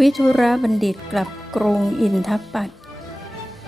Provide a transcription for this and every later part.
วิทุระบัณฑิตกลับกรุงอินทปัต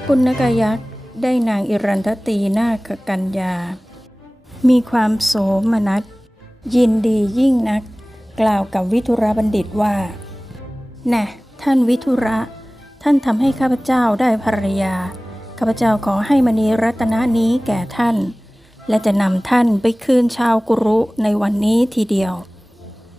ปุณกยักษ์ได้นางอิรันทตีนาคกัญญา มีความโสมนัสยินดียิ่งนัก กล่าวกับวิทุระบัณฑิตว่าแน่ท่านวิทุระ ท่านทำให้ข้าพเจ้าได้ภรรยา ข้าพเจ้าขอให้มณีรัตนนี้แก่ท่าน และจะนำท่านไปคืนชาวกุรุในวันนี้ทีเดียว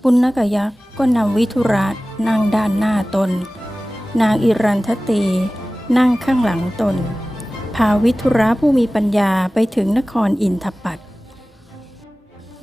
ปุณกยักษ์ ก็นำวิทุระนั่งด้านหน้าตน นางอิรันทตี นั่งข้างหลังตน พาวิทุระผู้มีปัญญาไปถึงนครอินทปัต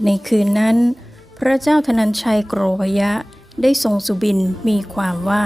ในคืนนั้น พระเจ้าธนัญชัยโกรพยะได้ทรงสุบินมีความว่า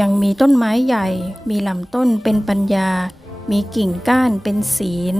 ยังมีต้นไม้ใหญ่ มีลำต้นเป็นปัญญา มีกิ่งก้านเป็นศีล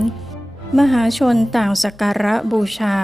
มหาชนต่างสักการะบูชา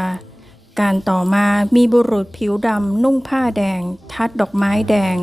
การต่อมามีบุรุษผิวดำนุ่งผ้าแดง ทัดดอกไม้แดง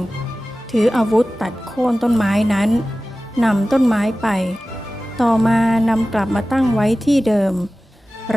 ถืออาวุธตัดโค่นต้นไม้นั้นนำต้นไม้ไป ต่อมานำกลับมาตั้งไว้ที่เดิม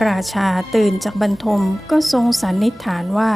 ราชาตื่นจากบรรทมก็ทรงสันนิษฐานว่า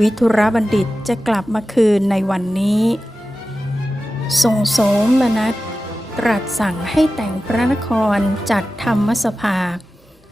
วิทุระบัณฑิตจะกลับมาคืนในวันนี้ ทรงโสมนัสตรัสสั่งให้แต่งพระนครจัดธรรมสภา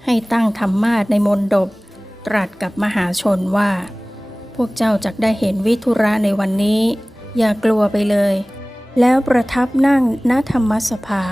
ให้ตั้งธรรมาสในมณฑป ตรัสกับมหาชนว่า พวกเจ้าจักได้เห็นวิทุระในวันนี้ อย่ากลัวไปเลย แล้วประทับนั่งณธรรมสภา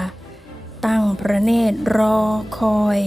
ตั้งพระเนตรรอคอย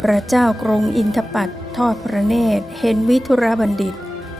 พระเจ้ากรุงอินทปัตทอดพระเนตรเห็นวิทุระบัณฑิต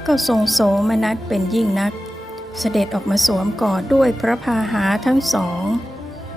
ก็ทรงโสมนัสเป็นยิ่งนัก เสด็จออกมาสวมกอดด้วยพระพาหาทั้งสอง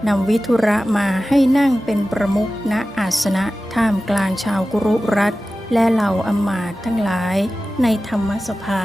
นำวิทุระมาให้นั่งเป็นประมุขณอาสนะท่ามกลางชาวกุรุรัฐ และเหล่าอำมาตย์ทั้งหลายในธรรมสภา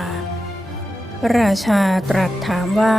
พระราชาตรัสถามว่า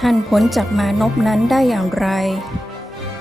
ท่านพ้นจากมานพนั้นได้อย่างไร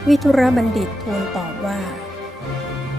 วิทุระบัณฑิตทูลตอบว่า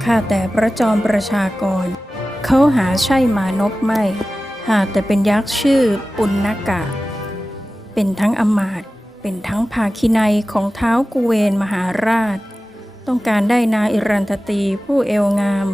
ข้าแต่พระจอมประชากร เขาหาใช่มานพไม่ หากแต่เป็นยักษ์ชื่อปุณณกะ เป็นทั้งอำมาตย์เป็นทั้งภาคินัยของเท้ากุเวนมหาราช ต้องการได้นาอิรันทตีผู้เอวงาม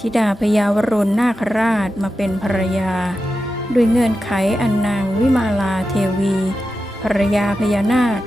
ธิดาพยาวรุณนาคราชมาเป็นภรรยา ด้วยเงื่อนไขอันนางวิมาลาเทวี ภรรยาพญานาค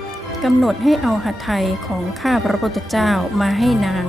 กำหนดให้เอาหัตถ์ไทยของข้าพระพุทธเจ้ามาให้นาง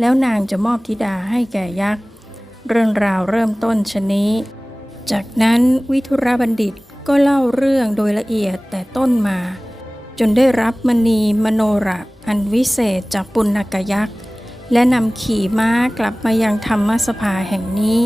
แล้วนางจะมอบธิดาให้แก่ยักษ์ เรื่องราวเริ่มต้นชนี้ จากนั้นวิทุระบัณฑิตก็เล่าเรื่องโดยละเอียดแต่ต้นมา จนได้รับมณีมโนระอันวิเศษจากปุณกยักษ์ และนำขี่ม้ากลับมายังธรรมสภาแห่งนี้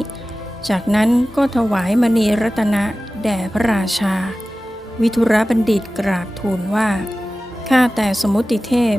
จากนั้นก็ถวายมณีรัตนะแด่พระราชา วิทุระบัณฑิตกราบทูลว่า ข้าแต่สมุติเทพ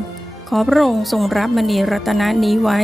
ขอพระองค์ทรงรับมณีรัตนะนี้ไว้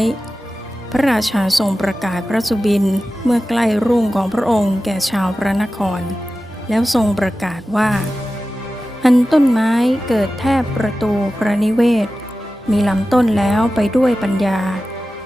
พระราชาทรงประกาศพระสุบินเมื่อใกล้รุ่งของพระองค์แก่ชาวพระนคร แล้วทรงประกาศว่าอันต้นไม้เกิดแทบประตูพระนิเวศ มีลำต้นแล้วไปด้วยปัญญา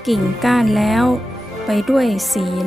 กิ่งก้านแล้วไปด้วยศีล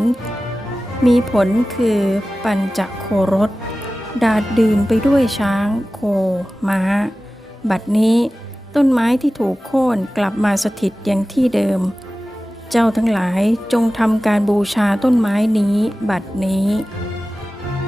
มีผลคือปัญจโครสดาดดื่นไปด้วยช้างโคม้า บัดนี้ต้นไม้ที่ถูกโค่นกลับมาสถิตยังที่เดิม เจ้าทั้งหลายจงทำการบูชาต้นไม้นี้บัดนี้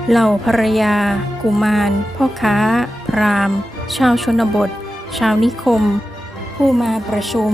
เหล่าภรรยา กุมาร พ่อค้า พราหมณ์ ชาวชนบท ชาวนิคม ผู้มาประชุม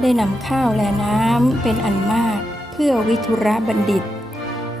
ได้นำข้าวและน้ำเป็นอันมากเพื่อวิทุระบัณฑิต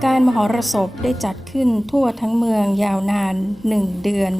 การมหรสพได้จัดขึ้นทั่วทั้งเมืองยาวนานหนึ่งเดือน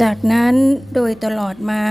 จากนั้นโดยตลอดมา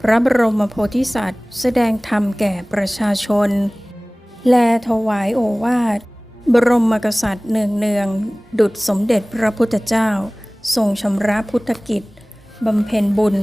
พระบรมโพธิสัตว์ แสดงธรรมแก่ประชาชน และถวายโอวาท บรมกษัตริย์เนืองเนืองดุจสมเด็จพระพุทธเจ้า ทรงชำระพุทธกิจบำเพ็ญบุญ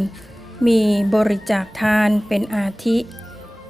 มีบริจาคทานเป็นอาทิ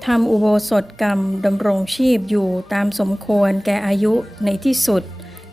ทำอุโบสถกรรมดำรงชีพอยู่ตามสมควรแก่อายุในที่สุด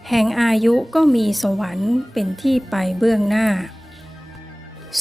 แห่งอายุก็มีสวรรค์เป็นที่ไปเบื้องหน้า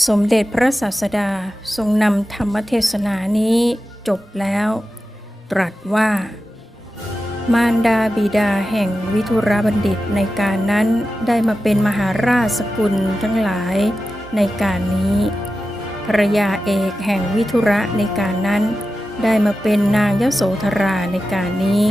สมเด็จพระศาสดาทรงนำธรรมเทศนานี้จบแล้ว ตรัสว่า มารดาบิดาแห่งวิทุรบัณฑิตในการนั้นได้มาเป็นมหาราชสกุลทั้งหลายในการนี้ ภรยาเอกแห่งวิทุระในการนั้น ได้มาเป็นนางยโสธราในการนี้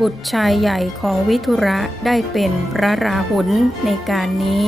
บุตรชายใหญ่ของวิทุระได้เป็นพระราหุลในการนี้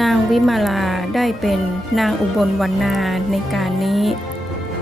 นางวิมาลาได้เป็นนางอุบลวรรณาในการนี้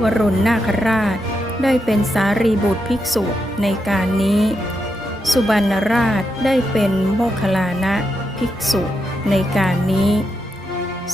วรุณนาคราชได้เป็นสารีบุตรภิกษุในการนี้ สุบรรณราชได้เป็นโมคลานะภิกษุในการนี้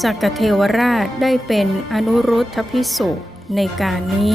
สักเทวราชได้เป็นอนุรุทธภิกษุในการนี้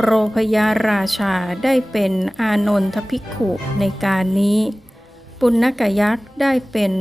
โรพยาราชาได้เป็นอานนทภิกขุในการนี้ ปุณกยักษ์ได้เป็น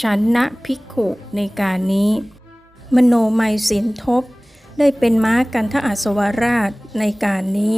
ชันนะภิกขุในการนี้ มโนไมยสินทบได้เป็นม้ากันทอาสวราชในการนี้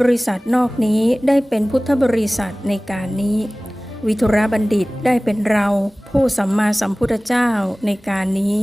บริษัทนอกนี้ได้เป็นพุทธบริษัทในการนี้ วิทุระบัณฑิตได้เป็นเราผู้สัมมาสัมพุทธเจ้าในการนี้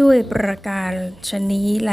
ด้วยประการชนี้แล